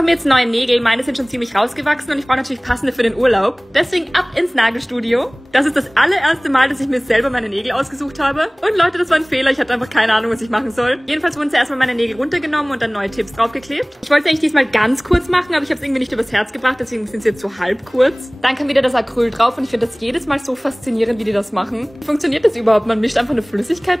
haben jetzt neue Nägel. Meine sind schon ziemlich rausgewachsen und ich brauche natürlich passende für den Urlaub. Deswegen ab ins Nagelstudio. Das ist das allererste Mal, dass ich mir selber meine Nägel ausgesucht habe. Und Leute, das war ein Fehler. Ich hatte einfach keine Ahnung, was ich machen soll. Jedenfalls wurden zuerst mal meine Nägel runtergenommen und dann neue Tipps draufgeklebt. Ich wollte es eigentlich diesmal ganz kurz machen, aber ich habe es irgendwie nicht übers Herz gebracht, deswegen sind sie jetzt so halb kurz. Dann kam wieder das Acryl drauf und ich finde das jedes Mal so faszinierend, wie die das machen. Wie funktioniert das überhaupt? Man mischt einfach eine Flüssigkeit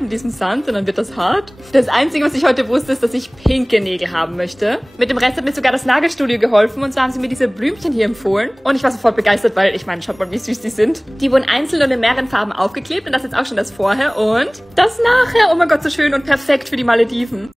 mit diesem Sand und dann wird das hart. Das Einzige, was ich heute wusste, ist, dass ich pinke Nägel haben möchte. Mit dem Rest hat mir sogar das Nagelstudio geholfen und zwar haben sie mir diese Blümchen hier empfohlen. Und ich war sofort begeistert, weil ich meine, schaut mal, wie süß die sind. Die wurden einzeln und in mehreren Farben aufgeklebt und das ist jetzt auch schon das Vorher und das Nachher. Oh mein Gott, so schön und perfekt für die Malediven.